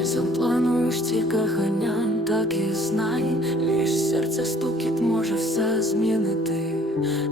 Місяцем плануєш тільки ганянь, так і знай, лиш серце стукіт може все змінити,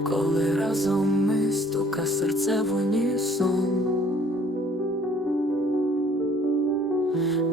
коли разом ми стука серце в унісон.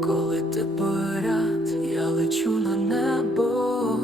Коли ти поряд, я лечу на небо,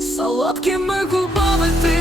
солодкими губами ти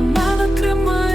мене тримаєш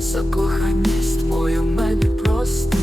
Закоханість мою мені просто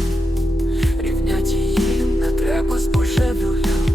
рівнять її не треба з божевіллям.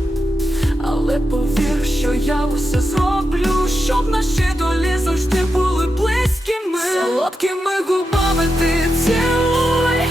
Але повір, що я усе зроблю, щоб наші долі завжди були близькими. Солодкими губами ти цілуй,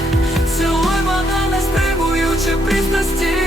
цілуй мене, не стримуючи пристрасті,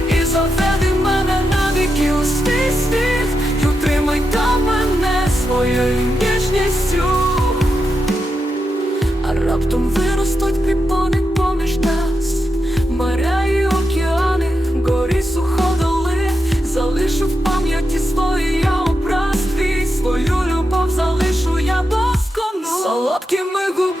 Солодкими губами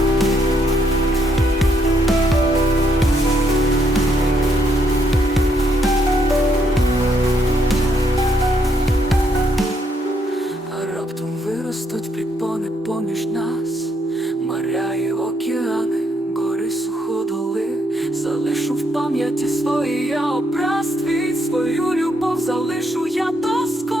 пам'яті своїй я образ твій свою любов залишу я доску.